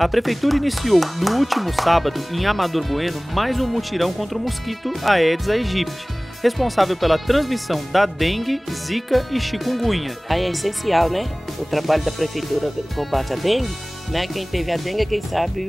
A prefeitura iniciou no último sábado, em Amador Bueno, mais um mutirão contra o mosquito Aedes aegypti, responsável pela transmissão da dengue, zika e chikungunya. Aí é essencial, né? O trabalho da prefeitura combate a dengue, né? Quem teve a dengue, quem sabe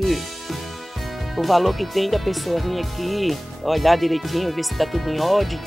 o valor que tem da pessoa vir aqui, olhar direitinho, ver se está tudo em ordem.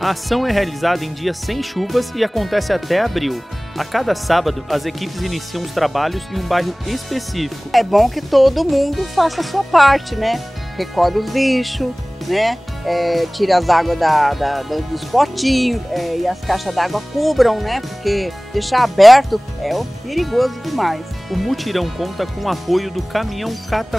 A ação é realizada em dias sem chuvas e acontece até abril. A cada sábado, as equipes iniciam os trabalhos em um bairro específico. É bom que todo mundo faça a sua parte, né? Recolhe os lixos, né? É, tira as águas da, da, da dos potinhos é, e as caixas d'água cubram, né? Porque deixar aberto é perigoso demais. O mutirão conta com o apoio do caminhão Cata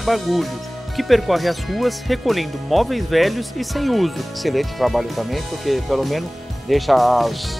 Bagulho, que percorre as ruas recolhendo móveis velhos e sem uso. Excelente trabalho também, porque pelo menos deixa as,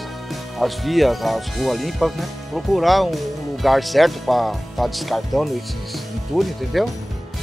as vias, as ruas limpas, né? Procurar um lugar certo para estar tá descartando esses entulhos, entendeu?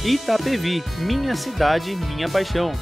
Itapevi, minha cidade, minha paixão.